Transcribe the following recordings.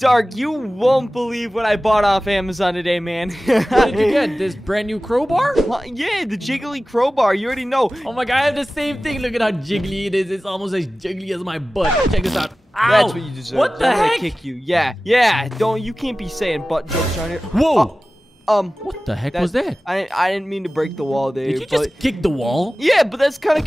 Dark, you won't believe what I bought off Amazon today, man. What did you get? This brand new crowbar? Well, yeah, the jiggly crowbar. You already know. Oh my god, I have the same thing. Look at how jiggly it is. It's almost as jiggly as my butt. Check this out. Ow. That's what you deserve. What the I'm gonna heck? kick you. Yeah, yeah. Don't you can't be saying butt jokes around here. Whoa. Um, what the heck that- was that? I I didn't mean to break the wall, Dave. Did you just kick the wall? Yeah, but that's kind of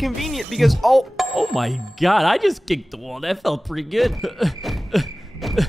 convenient because oh, Oh my god, I just kicked the wall. That felt pretty good.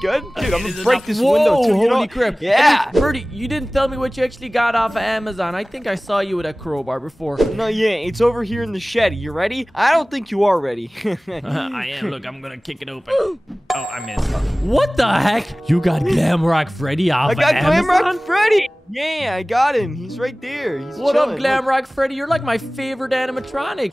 good? Dude, I'm gonna break this Whoa, window too. You holy know? crap. Yeah. Hey, Birdie, you didn't tell me what you actually got off of Amazon. I think I saw you with a crowbar before. No, yeah, it's over here in the shed. You ready? I don't think you are ready. I am. Look, I'm gonna kick it open. Oh, I missed. What the heck? You got Glamrock Freddy off I got of Amazon? Glamrock Freddy. Yeah, I got him. He's right there. He's What up, chilling. Look. Glamrock Freddy? You're like my favorite animatronic.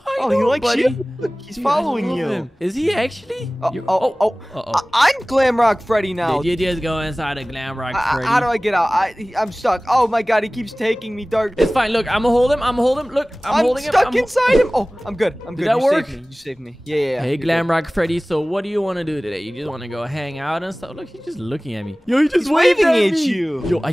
How Oh, you he likes buddy? you. Look, He's Dude, following you. him. Is he actually? Oh, You're- oh, oh. oh. Uh-oh. I- I'm Glamrock Freddy now. Did you just go inside of Glamrock I- I- Freddy? how do I get out? I, I'm stuck. Oh my god, he keeps taking me, Dark. It's fine. Look, I'm gonna hold him. I'm gonna hold him. Look, I'm, I'm, holding him. stuck I'm- inside him. Oh, I'm good. I'm good. that you work? saved me. You saved me. Yeah, yeah, yeah. Hey. Glamrock Freddy. So, what do you want to do today? You just want to go hang out and stuff? Look, he's just looking at me. Yo, he just He's waving at at you. Yo, I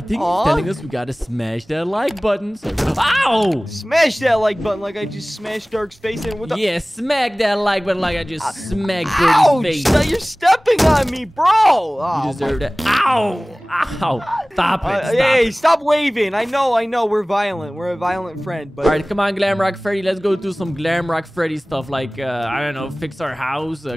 think he's telling us gotta smash that like button. So, ow! Smash that like button like I just smashed Dark's face in. What the? Yeah, smack that like button like I just smacked Ouch! Birdie's face. Now You're stepping on me, bro. Oh, You deserve that. Ow! Ow! Stop it! Uh, Stop hey, it. stop waving. I know, I know. We're violent. We're a violent friend, but All right, come on, Glamrock Freddy. Let's go do some Glamrock Freddy stuff like, uh, I don't know, fix our house, uh,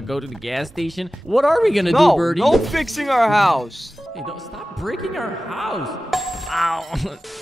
go to the gas station. What are we gonna do, no, Birdie? no fixing our house. Hey, don't stop breaking our house. Ow.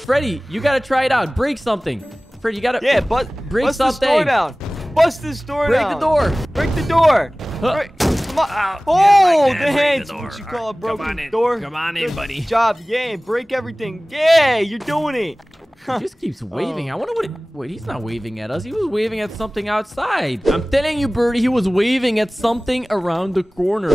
Freddy, you gotta try it out. Break something. Freddy, you gotta Yeah, but Break bust this door something. down. Bust this door break down. the door. Break the door. Huh. Break- Come on. Ow, Oh, just like that, the break hands. the. What you call a Alright, come broken on in. door? Come on in, Good buddy. Job. Yeah, break everything. Yeah, you're doing it. He just keeps waving. Oh. I wonder what it... Wait, he's not waving at us. He was waving at something outside. I'm telling you, Birdie, he was waving at something around the corner.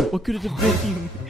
What could it have been?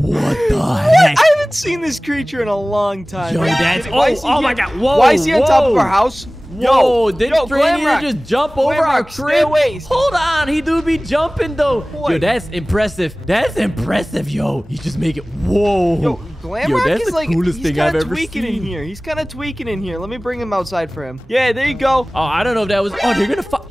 what the heck? I haven't seen this creature in a long time. Yo, you that's-? Oh, oh my? God, whoa, Why is he on top of our house? Whoa, yo, did yo, Glamrock. just jump over our Glamrock, crib? Hold on, he do be jumping though. Yo, that's impressive. That's impressive, yo. He just make it. Whoa. Yo, Glamrock Yo, that's is the like coolest he's thing kind I've ever of ever tweaking in here. He's kind of tweaking in here. Let me bring him outside for him. Yeah, there you go. Oh, I don't know if that was. Oh, they're gonna.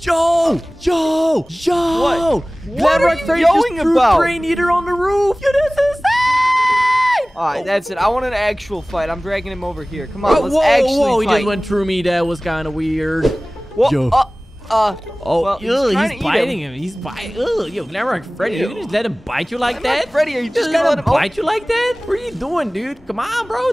Yo, yo, yo. What? What are you Freddy yelling about? Train Eater on the roof. Yo, that's insane. All right, that's it. I want an actual fight. I'm dragging him over here. Come on, Oh, let's whoa, actually whoa, Whoa, he just went through me. That was kind of weird. Whoa, Yo. Uh, uh, Oh, well, ew, he's, he's biting him. him. He's biting. Ugh, yo, Glamrock Freddy, you Ew. can just let him bite you like Glamrock that? Freddy, are you just Just gonna let let him him- bite you like that? What are you doing, dude? Come on, bro,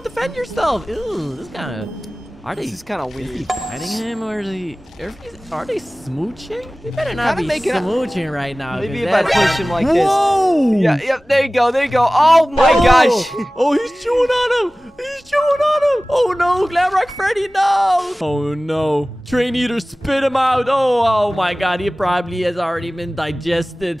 defend yourself. Ew, this kind of. Are they? This is kind of Is he weird. biting him or is he? Are, are they smooching? They better not be smooching right now. Maybe if I push him like this. Whoa! Yeah, yeah, there you go, there you go. Oh my Oh! gosh. Oh, he's chewing on him! He's chewing on him! Oh no, Glamrock Freddy, no! Oh no. Train Eater spit him out! Oh, oh my god, he probably has already been digested.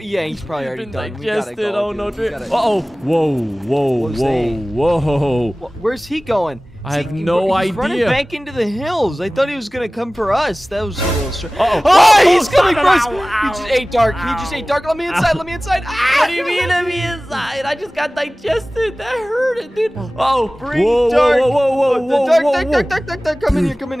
yeah, he's probably He's already been done. Digested. go, oh dude. no, Train. Uh oh. Whoa, whoa, whoa, whoa. Where's he going? I have no he's running back into the hills. I thought he was gonna come for us. That was a little strange. Uh-oh. Oh, Oh, he's coming for us. He just ate dark. He just ate dark. Let me inside. Let me inside. Ah! What do you mean let me inside? I just got digested. That hurt dude. Oh, Bring whoa, dark. whoa, whoa, whoa, Oh, whoa, dark, whoa, dark, whoa. dark, dark, dark, dark. Come in here. Come in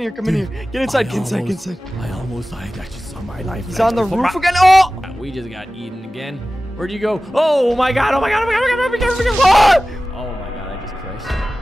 here. Come in here. Get inside. Get inside. Get inside. I almost I, I just saw my life. He's on the roof my- again. Oh! We just got eaten again. Where'd you go? Oh my god! Oh my god! Oh my god! Oh my god! Oh my god! Oh my god! Oh my god! I just crashed.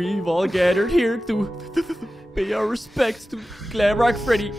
We've all gathered here to pay our respects to Glamrock Freddy.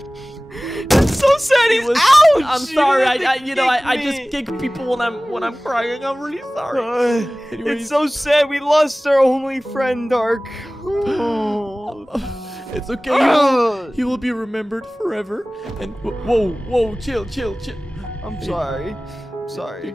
That's so sad. He's was- ouch. I'm sorry. I, I you know I, I just kick people when I'm when I'm crying. I'm really sorry. Uh, Anyways. it's so sad. We lost our only friend, Dark. Oh. It's okay. He will, he will be remembered forever. And whoa, whoa, chill, chill, chill. I'm sorry. I'm sorry.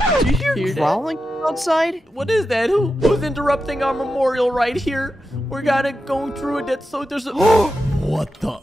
Do, do you? Do you hear, Hear that? growling outside? What is that? Who who's interrupting our memorial right here? We're gonna go through it. That's so there's a. what the?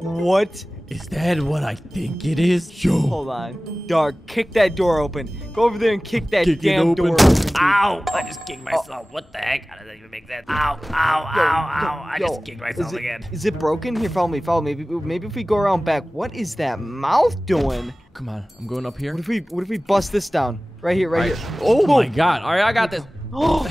What Is that what I think it is? Yo. Hold on. Dark, kick that door open. Go over there and kick that Kick damn open. door open. dude. Ow! I just oh. kicked myself. What the heck? How does that even make sense? Ow, ow, ow, ow. I Yo, just kicked myself is it, again. Is it broken? Here, follow me, follow me. Maybe, maybe if we go around back. What is that mouth doing? Come on, I'm going up here. What if we, what if we bust this down? Right here, right Alright. here. Oh my god. All right, I got this. Oh,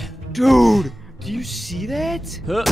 dude, do you see that? Huh.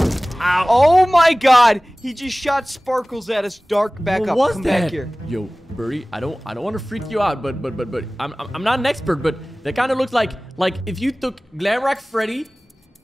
Ow. Oh my god, he just shot sparkles at us. Dark, back what up. was Come that? back here. Yo, Birdie, I don't, I don't want to freak you out, but, but, but, but, I'm, I'm not an expert, but that kind of looks like, like if you took Glamrock Freddy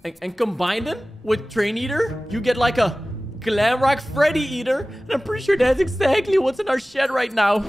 and, and combined him with Train Eater, you get like a Glamrock Freddy Eater, and I'm pretty sure that's exactly what's in our shed right now.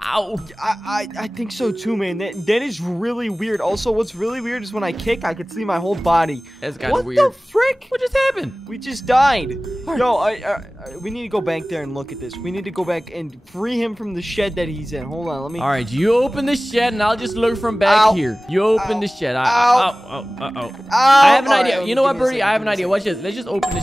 Ow. I, I, I think so too, man. That, that is really weird. Also, what's really weird is when I kick, I can see my whole body. That's kinda weird. what the frick? What just happened? We just died. Yo, I, I, I, we need to go back there and look at this. We need to go back and free him from the shed that he's in. Hold on, let me. All right, you open the shed, and I'll just look from back Ow. here. You open Ow. the shed. I, Ow. ow, ow, ow, ow. Ow. I have an Alright, idea. um, You know what, Birdie? I have an idea. Watch this. Let's just open the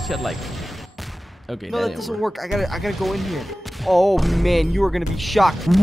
shed like. Okay, No, that that doesn't work. work. I gotta, I gotta go in here. Oh man, you are gonna be shocked. Um,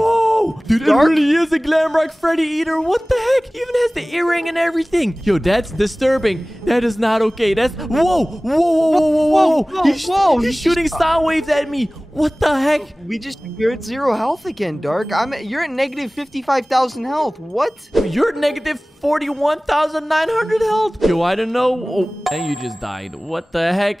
Whoa! Dude, Dark? it really is a Glamrock Freddy Eater. What the heck? He even has the earring and everything. Yo, that's disturbing. That is not okay. That's... Whoa! Whoa, whoa, whoa, whoa, whoa, whoa, He's, whoa, he's shooting sound waves at me. What the heck? we just, you're at zero health again, Dark. I'm, you're at negative fifty-five thousand health. What? You're at negative 41,900 health. Yo, I don't know. Oh, and you just died. What the heck?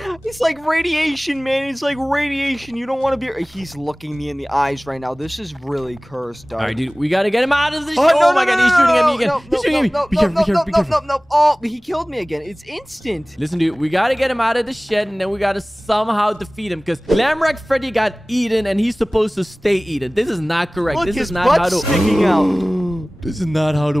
It's like radiation, man. It's like radiation. You don't want to be. He's looking me in the eyes right now. This is really cursed, Dark. All right, dude, we gotta get him out of the oh, show. Oh, no, my no, god, no, he's no, shooting at me again. no, he's no, shooting at me. no, be no, careful, no, be careful, be no, careful. No, no, no. Oh, he killed me again. It's instant. Listen, dude, we gotta get him out of the shed, and then we gotta somehow defeat him, because Glamrock Freddy got eaten, and he's supposed to stay eaten. This is not correct. Look, this is not how butt's to. sticking out. this is not how the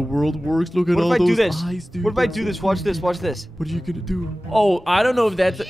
world works. Look at What all if I those do this? eyes, dude. What if I do so this? Watch this. Watch this. What are you gonna do? Oh, I don't know if that's.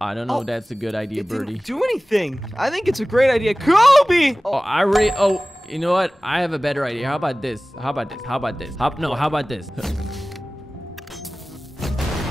I don't know Oh, if that's a good idea, Birdie. do anything. I think it's a great idea. Kobe! Oh, I already. Oh, you know what? I have a better idea. How about this? How about this? How about this? How, no, how about this?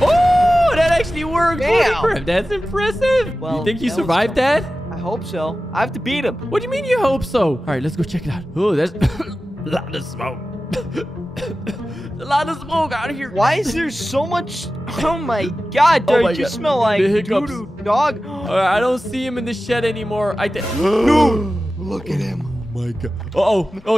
oh, that actually worked. Damn. That's impressive. Well, you think you that survived that? I hope so. I have to beat him. What do you mean you hope so? All right, let's go check it out. Oh, there's a lot of smoke. a lot of smoke out here. Why is there so much? Oh my god, Oh dude. my you God. smell like doo-doo, dog. All right, I don't see him in the shed anymore. I think. Look at him. Oh my god. Uh oh. Oh,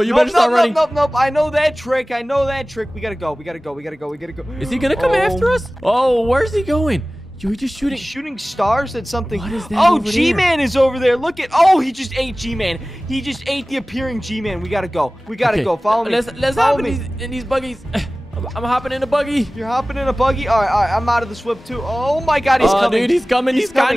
you nope, better start nope, running. Nope, nope, nope. I know that trick. I know that trick. We gotta go. We gotta go. We gotta go. We gotta go. Is he gonna come Oh, after us? Oh, where's he going? Yo, he just shooting. He's shooting stars at something. What is that oh, over there? G-Man is over there. Look at. Oh, he just ate G-Man. He just ate the appearing G-Man. We gotta go. We gotta Okay, go. Follow me. Let's let's Follow hop in these in these buggies. I'm, I'm hopping in a buggy. You're hopping in a buggy. All right, all right. I'm out of the swip too. Oh my God, he's oh, coming. dude, he's coming. He's, kind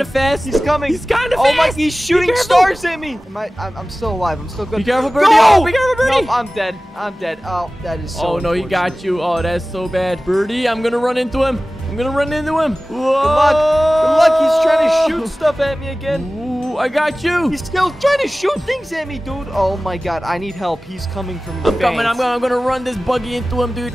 of fast. He's coming. He's kind of Oh fast. my, he's shooting stars at me. Am I? I'm, I'm still alive. I'm still good. Be careful, Birdie. Oh, be careful, Birdie. Nope, I'm dead. I'm dead. Oh, that is so. oh no, he got you. Oh, that's so bad, Birdie. I'm gonna run into him. I'm gonna run into him. Whoa. Good luck. Good luck. He's trying to shoot stuff at me again. Ooh, I got you. He's still trying to shoot things at me, dude. Oh my God, I need help. He's coming from. I'm coming. I'm gonna, I'm gonna run this buggy into him, dude.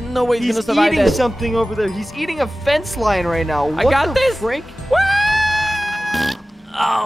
No way he's, He's gonna survive He's eating that. something over there. He's eating a fence line right now. What got the this. Frick?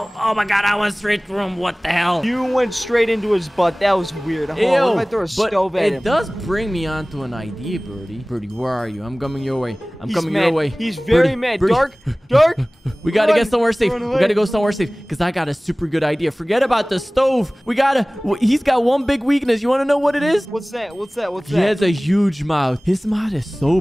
Oh, oh my god, I went straight through him. What the hell? You went straight into his butt. That was weird. Hold on, Ew, what if I throw a but stove at it him? does bring me onto an idea, Birdie. Birdie, where are you? I'm coming your way. I'm He's coming mad. your way. He's very Birdie, mad. Birdie. Dark, dark. We gotta Run, get somewhere safe. run We gotta go somewhere safe because I got a super good idea. Forget about the stove. We gotta. He's got one big weakness. You wanna know what it is? What's that? What's that? What's He that? He has a huge mouth. His mouth is so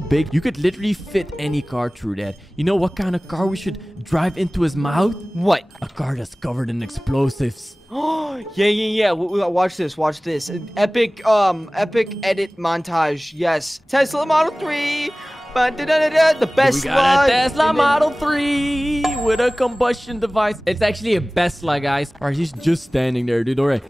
big, you could literally fit any car through that. You know what kind of car we should drive into his mouth? What? A car that's covered in explosives. Oh, yeah, yeah, yeah. Watch this. Watch this. Epic, um, epic edit montage. Yes. Tesla Model 3. Ba-da-da-da-da, The best we got a. Tesla Model 3 with a combustion device. It's actually a Tesla, guys. Alright, he's just standing there, dude. Alright,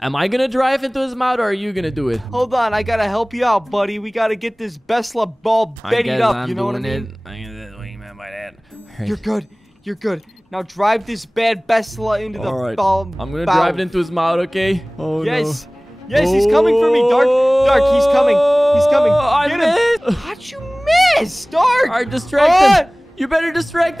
am I gonna drive into his mouth or are you gonna do it? Hold on, I gotta help you out, buddy. We gotta get this Besla ball bettied up. you know what I mean? I guess that's what you meant by that. Alright. You're good. You're good. Now drive this bad Besla into the Alright, ball. I'm gonna bow. drive it into his mouth, okay? Oh Yes. no. Yes, he's coming for me. Dark, Dark, he's coming. He's coming. Oh, I Get him. missed. How'd you miss, Dark? Alright, distract him. Uh, you better distract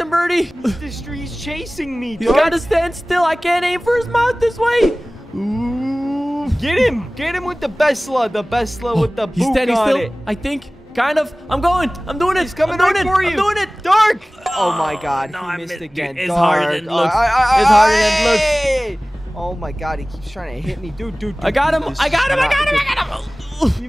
him, Birdie. This he's chasing me, He's dog. got to stand still. I can't aim for his mouth this way. Ooh, get him! Get him with the Besla, the Besla with the Oh, He's standing on still. it. I think. Kind of. I'm going. I'm doing it. He's coming I'm doing right it. for you. I'm doing it. Dark. Oh my God, no, he I missed missed- again. dude, it's Dark. harder than it Oh, looks. I- I- It's harder than it looks. Oh my God, he keeps trying to hit me, dude, dude. dude I got him. I got him. I got him. I got him. You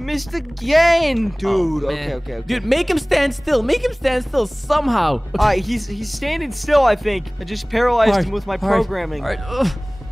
missed again, dude. Oh, okay, okay, okay. Dude, make him stand still. Make him stand still somehow. Okay. All right, he's he's standing still. I think I just paralyzed Alright, him with my alright, programming. Alright. ugh.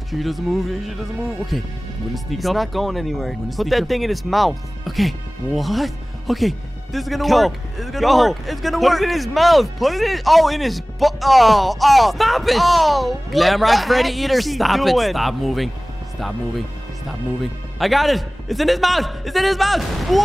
She doesn't move. She doesn't move. Okay. I'm gonna sneak He's up. not going anywhere. Put that up. thing in his mouth. Okay. What? Okay. This is gonna Go. work. It's gonna Go. work. It's gonna Put work. it in his mouth. Put it in. Oh, in his. Bu- oh, oh. Stop it. Oh. Glamrock Freddy Eater, stop doing? it. Stop moving. Stop moving. Stop moving. I got it. It's in his mouth. It's in his mouth. Whoa!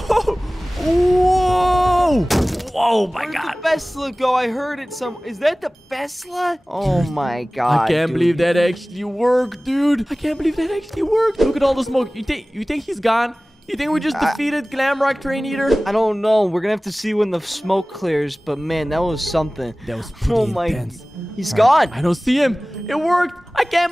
Oh! Whoa! Oh my Where'd god. the Besla go? I heard it some. Is that the Besla? Oh my god. I can't dude. believe that actually worked, dude. I can't believe that actually worked. Look at all the smoke. You think you think he's gone? You think we just I- defeated Glamrock Train Eater? I don't know. We're gonna have to see when the smoke clears. But man, that was something. That was pretty Oh my. intense. He's Alright, gone. I don't see him. It worked. I can't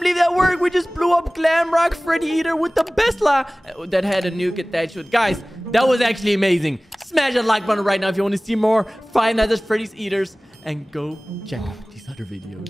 believe that worked. We just blew up Glamrock Freddy Eater with the Besla uh, that had a nuke attached to it. Guys, that was actually amazing. Smash that like button right now if you want to see more Five Nights at Freddy's Eaters. And go check out these other videos.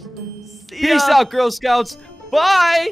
See Peace ya. out, Girl Scouts. Bye.